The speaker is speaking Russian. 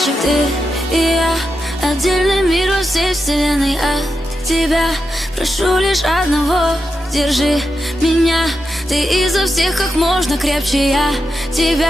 иначе Ты и я Отдельный мир во всей вселенной от тебя. Прошу лишь одного Держи меня. Ты изо всех как можно крепче я тебя.